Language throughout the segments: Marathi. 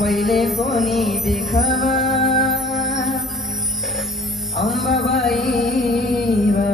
मैले पनि देखामा अम्बाबाईमा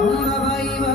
अम्बाबाईमा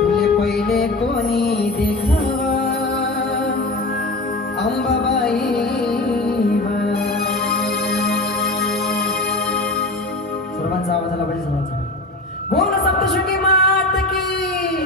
तुले पहिले पनि देखामा अम्बाबाईमा झाला पाहिजे सर्वांचा बोल सप्तशृंगी मात की.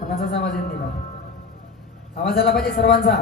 कोणाचाच आवाज येत नाही बा आवाज आला पाहिजे सर्वांचा.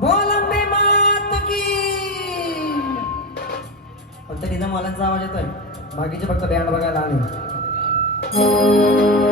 बोल अंबे मात की. फक्त तिथं मुलांचा आवाज येतोय. बाकीचे फक्त बँड बघायला आले.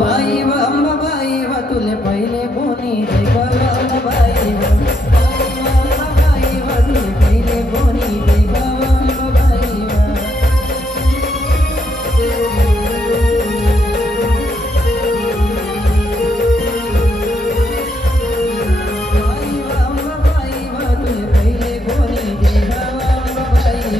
बाई व अंबाबाई व तुले पहिले कोणी देखावा बाई व.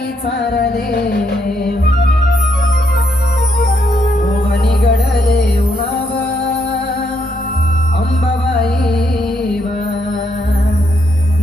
गाई चारले. भुवनी गडले उणाव. अंबाबाई व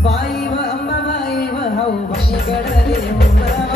बाई व अंबाबाई व हाऊ बाई गडले उणाव.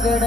शिनवागड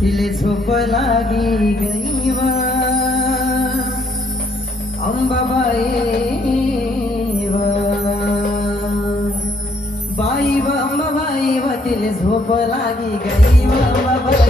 तिले झोप लागी गईवा. अंबाबाई बाई व अंबाबाई व तिले झोप लागी गईवा. अंबाबाई